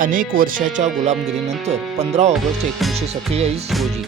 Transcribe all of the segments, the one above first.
अनेक वर्षाच्या गुलामगिरीनंतर पंधरा ऑगस्ट एकोणीसशे सत्तेचाळीस रोजी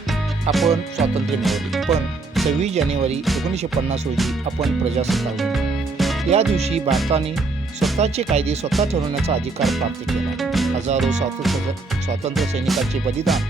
आपण स्वातंत्र्य मिळवले. पण सव्वीस जानेवारी एकोणीसशे पन्नास रोजी आपण प्रजासत्ताक या दिवशी भारताने स्वतःचे कायदे स्वतः ठरवण्याचा अधिकार प्राप्त केला. हजारो स्वातंत्र्य स्वातंत्र्य सैनिकांचे बलिदान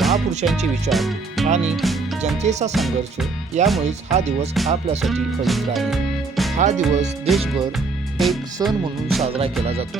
महापुरुषांचे विचार आणि जनतेचा संघर्ष यामुळेच हा दिवस आपल्यासाठी पवित्र आहे. हा दिवस देशभर एक सण म्हणून साजरा केला जातो.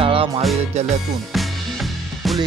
शाळा महाविद्यालयातून मुले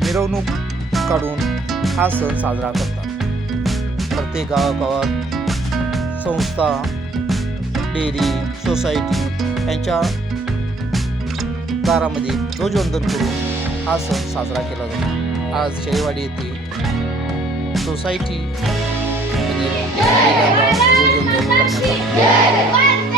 मिरवणूक काढून हा सण साजरा करतात प्रत्येक गावागावात संस्था डेअरी सोसायटी यांच्या दारामध्ये ध्वजवंदन करून हा सण साजरा केला जातो आज शेळेवाडी येथे सोसायटी.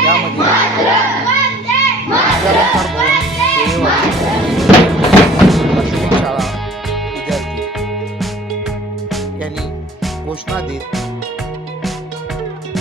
यामध्ये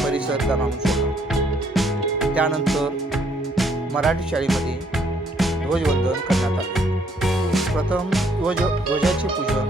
परिसर जाणून सोडला. त्यानंतर मराठी शाळेमध्ये ध्वजवंदन करण्यात आले. प्रथम ध्वज ध्वजाचे पूजन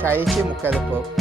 शाळेचे मुख्याध्यापक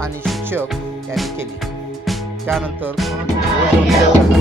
आणि शिक्षक यांनी केले. त्यानंतर ध्वजवंदन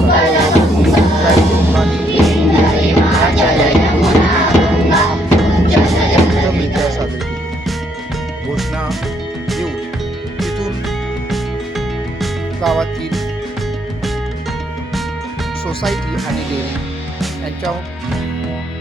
सोसायटी आणि डेअरी यांच्या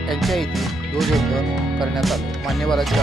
यांच्या इथे ध्वजवंदन करण्यात आलं. मान्यवरांच्या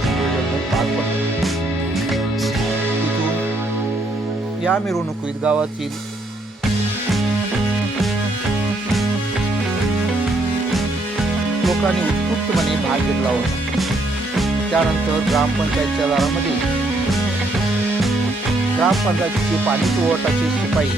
ध्वजवंदन पार पडलं. तिथून या मिरवणुकीत गावातील लोकांनी उत्स्फूर्तपणे भाग घेतला होता. त्यानंतर ग्रामपंचायतच्या दारामध्ये ग्रामपंचायतीचे पाणी पुरवठाचे शिपाई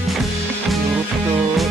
निवृत्त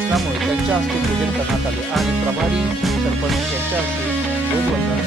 असल्यामुळे त्यांच्या हस्ते पूजन करण्यात आले आणि प्रभारी सरपंच यांच्या हस्ते ध्वजवंदन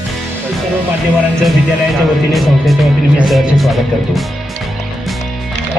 सर्व. मान्यवरांचं विद्यालयाच्या वतीने संस्थेच्या वतीने मी सहर्ष स्वागत करतो.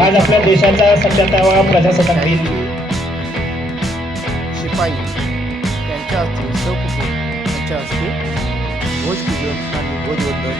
आज आपल्या देशाचा सत्याहत्तरावा प्रजासत्ताक दिन. शिपाई यांच्या हस्ते सहकुटुंब यांच्या हस्ते ध्वजपूजन आणि ध्वजवंदन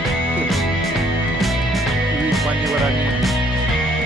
विविध मान्यवरांनी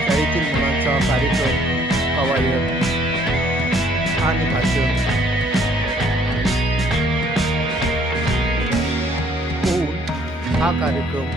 शाळेतील मुलांचा कार्यक्रम कवायत आणि भाषण होऊन हा कार्यक्रम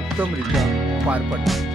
उत्तमरित्या पार पडला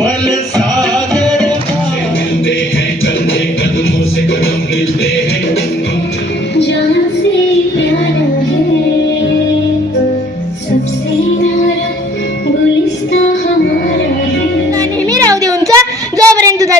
बल सागर से मिलते हैं कंधे कदमों से कदम मिलते हैं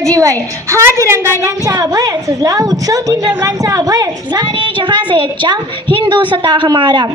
जीव आहे. हा तिरंगांचा अभय सुजला उत्सव तीन रंगांचा अभय सुजला रे जहाँ से अच्छा हिंदू सता हमारा.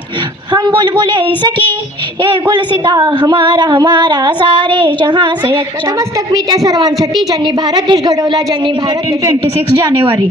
हम बुलबुले सखी ये गुलसिता हमारा हमारा सारे जहाँ से अच्छा. नमस्तक मी त्या सर्वांसाठी ज्यांनी भारत देश घडवला ज्यांनी भारत देश ट्वेंटी सिक्स जानेवारी.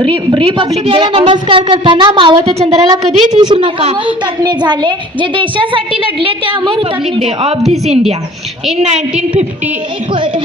रिपब्लिक डे डेला नमस्कार करताना मावळत्या चंद्राला कधीच विसरू नका. हुतात्मे झाले. जे देशासाठी लढले ते अमर republic day of this India. In nineteen fifty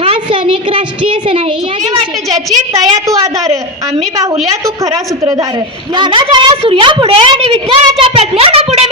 हा सण एक राष्ट्रीय सण आहे. या दिवशी- वाट ज्याची तया तू आधार. आम्ही बाहुल्या तू खरा सूत्रधार. ज्ञानाच्या या सूर्यापुढे आणि विज्ञानाच्या प्रज्ञाना पुढे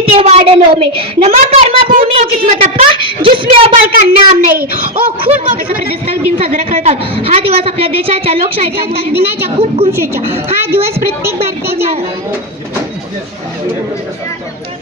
भूमि वाडलो में. नमो कर्म भूमि किस्मत अप्पा जिसमें अव्वल का नाम नाही. ओ खूप प्रजासत्ताक दिन साजरा करतात. हा दिवस आपल्या देशाच्या लोकशाहीच्या दिनाच्या खूप खुशीच्या. हा दिवस प्रत्येक भारतीयाच्या.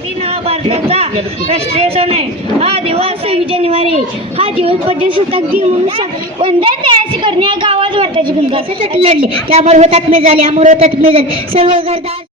दिन हा भारताचा राष्ट्रीय सण आहे. हा दिवस सव्वीस जानेवारी. हा दिवस प्रजासत्ताक दिन म्हणून वंदन तयासी करणे या गावात भारताची भूमिका लढले त्यामुळे हुतात्मे झाले अमर हुतात्मे झाले सर्व घरदार